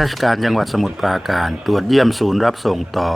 ราชการจังหวัดสมุทรปราการ ตรวจเยี่ยมศูนย์รับส่งต่อ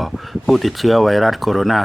ผู้ติดเชื้อไวรัสโคโรนา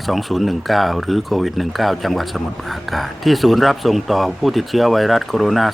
2019 หรือโควิด -19 จังหวัดสมุทรปราการ ที่ศูนย์รับส่งต่อผู้ติดเชื้อไวรัสโคโรนา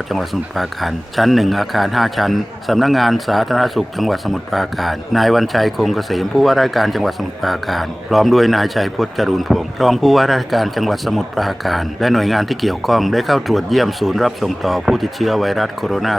2019 จังหวัดสมุทรปราการ ชั้น 1 อาคาร 5 ชั้น สำนักงานสาธารณสุขจังหวัดสมุทรปราการ นายวันชัยคงเกษมผู้ว่าราชการจังหวัดสมุทรปราการ พร้อมด้วยนายชัยพจน์จรูนพงศ์รองผู้ว่าราชการจังหวัดสมุทรปราการ และหน่วยงานที่เกี่ยวข้องได้เข้าตรวจเยี่ยมศูนย์รับส่งต่อผู้ติดเชื้อไวรัสโคโรนา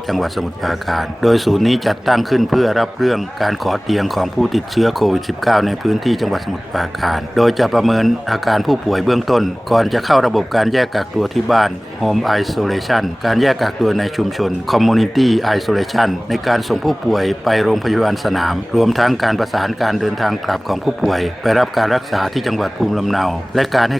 2019 จังหวัดสมุทรปราการโดยยศูนย์นี้จัดตั้งขึ้นเพื่อรับเรื่องการขอเตียงของผู้ติดเชื้อโควิด -19 ในพื้นที่จังหวัดสมุทรปราการ โดยจะประเมินอาการผู้ป่วยเบื้องต้น ก่อนจะเข้าระบบการแยกกักตัวที่บ้าน Home Isolation การแยกกักตัวในชุมชน Community Isolation ในการส่งผู้ป่วยไปโรงพยาบาลสนาม รวมทั้งการประสานการเดินทางกลับของผู้ป่วย ไปรับการรักษาที่จังหวัดภูมิลำเนา และการให้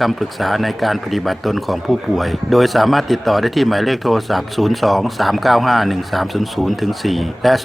คำปรึกษาในการปฏิบัติตนของผู้ป่วย โดยสามารถติดต่อได้ที่หมายเลขโทรศัพท์ 02 395 1300ถึง4และ 02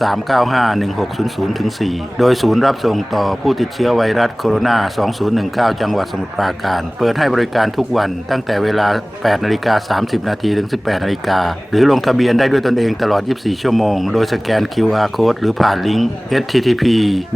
395 1600ถึง4โดยศูนย์รับส่งต่อผู้ติดเชื้อไวรัสโคโรนา 2019 จังหวัดสมุทรปราการ เปิดให้บริการทุกวันตั้งแต่เวลา 8นาฬิกา30 นาทีถึง 18นาฬิกาหรือลงทะเบียนได้ด้วยตนเองตลอด 24 ชั่วโมง โดยสแกน QR code หรือผ่านลิงก์ http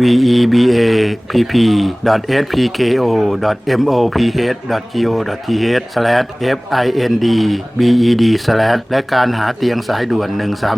vebapp spko.moph.go.th/findbed/ และการหาเตียงสายด่วน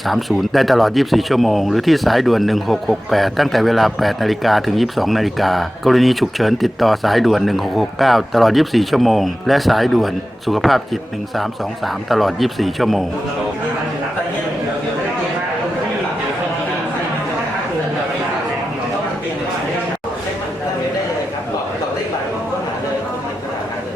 1330ได้ตลอด 24 ชั่วโมง หรือที่สายด่วน 1668 ตั้งแต่เวลา 8 นาฬิกาถึง 22 นาฬิกา กรณีฉุกเฉินติดต่อสายด่วน 1669 ตลอด 24 ชั่วโมง และสายด่วนสุขภาพจิต 1323 ตลอด 24 ชั่วโมง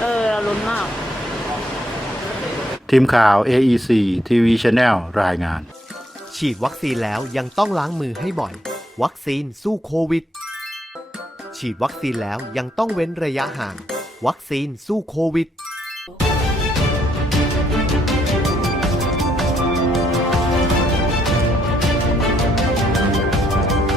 เออเราลุ้นมาก ทีมข่าว AEC TV Channel รายงาน ฉีดวัคซีนแล้วยังต้องล้างมือให้บ่อย วัคซีนสู้โควิด ฉีดวัคซีนแล้วยังต้องเว้นระยะห่าง วัคซีนสู้โควิด